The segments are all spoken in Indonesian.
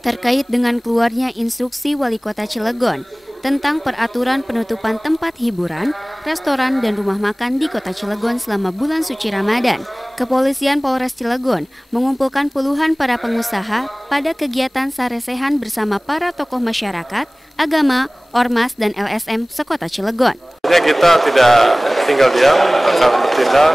terkait dengan keluarnya instruksi Wali Kota Cilegon tentang peraturan penutupan tempat hiburan, restoran, dan rumah makan di Kota Cilegon selama bulan suci Ramadan. Kepolisian Polres Cilegon mengumpulkan puluhan para pengusaha pada kegiatan saresehan bersama para tokoh masyarakat, agama, ormas, dan LSM sekota Cilegon. Kita tidak tinggal diam, akan bertindak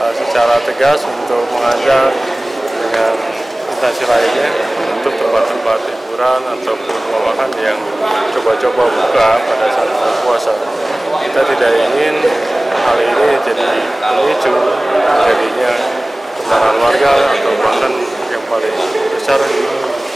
uh, secara tegas untuk mengajak dengan instansi lainnya untuk tempat-tempat hiburan ataupun makan yang coba-coba buka pada saat bulan puasa. Kita tidak ingin hal ini jadi pemicu jadinya kemarahan warga atau bahkan yang paling besar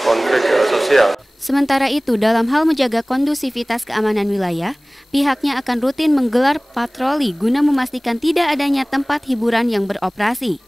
konflik sosial. Sementara itu, dalam hal menjaga kondusivitas keamanan wilayah, pihaknya akan rutin menggelar patroli guna memastikan tidak adanya tempat hiburan yang beroperasi,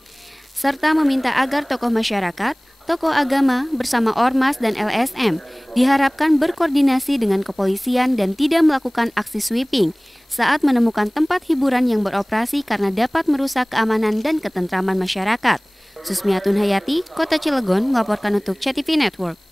serta meminta agar tokoh masyarakat, tokoh agama bersama ormas dan LSM diharapkan berkoordinasi dengan kepolisian dan tidak melakukan aksi sweeping saat menemukan tempat hiburan yang beroperasi karena dapat merusak keamanan dan ketentraman masyarakat. Susmiatun Hayati, Kota Cilegon, melaporkan untuk CTV Network.